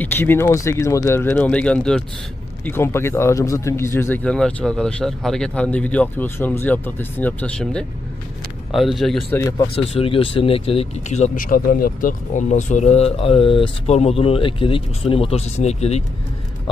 2018 model Renault Megane 4 ikon paket aracımızı tüm gizli özelliklerini açtık arkadaşlar. Hareket halinde video aktivasyonumuzu yaptık. Testini yapacağız şimdi. Ayrıca göster yapak sensörü gösterini ekledik. 260 kadran yaptık. Ondan sonra e, spor modunu ekledik. Suni motor sesini ekledik.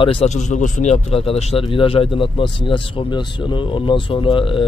RS açılış logosunu yaptık arkadaşlar. Viraj aydınlatma, sinyal sis kombinasyonu. Ondan sonra e,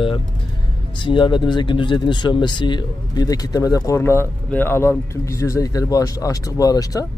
sinyal verdiğimizde gündüz ledinin sönmesi, bir de kitlemede korna ve alarm tüm gizli özellikleri bu aç- açtık bu araçta.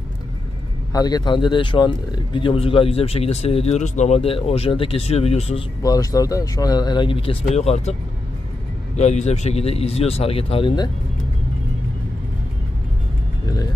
Hareket halinde de şu an e, videomuzu gayet güzel bir şekilde seyrediyoruz. Normalde orijinalde kesiyor biliyorsunuz bu araçlarda. Şu an her- herhangi bir kesme yok artık. Gayet güzel bir şekilde izliyoruz hareket halinde. Böyle.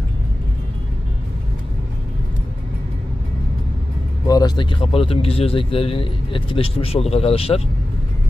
Bu araçtaki kapalı tüm gizli özelliklerini etkileştirmiş olduk arkadaşlar.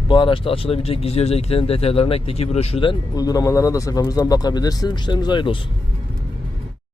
Bu araçta açılabilecek gizli özelliklerin detaylarına ekteki broşürden uygulamalarına da sayfamızdan bakabilirsiniz. Müşterimiz hayırlı olsun.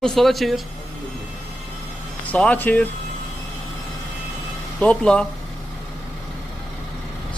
Sola çevir. Sağa çevir. Topla.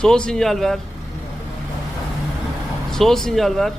Sol sinyal ver. Sol sinyal ver.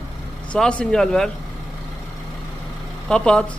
Sağ sinyal ver. Kapat.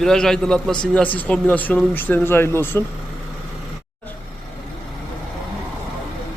Viraj aydınlatma sinyalsiz kombinasyonumuz müşterimize hayırlı olsun.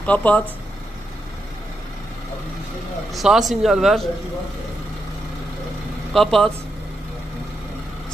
Kapat. Sağ sinyal ver. Kapat.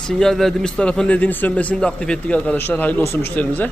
Sinyal verdiğimiz tarafın ledinin sönmesini de aktif ettik arkadaşlar. Hayırlı olsun müşterimize.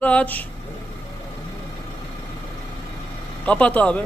Aç. Kapat abi.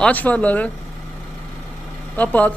Aç farları. Kapat.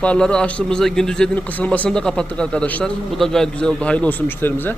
Farları açtığımızda gündüz ledinin kısılmasını da kapattık arkadaşlar. Bu da gayet güzel oldu. Hayırlı olsun müşterimize.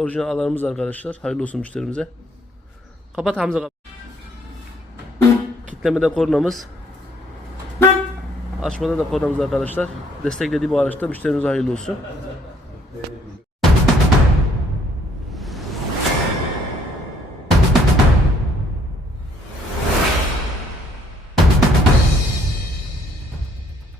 Orijinal alarmımız arkadaşlar. Hayırlı olsun müşterimize. Kapat Hamza kapat. Kitlemede kornamız. Açmada da kornamız arkadaşlar. Desteklediği bu araçta müşterimize hayırlı olsun.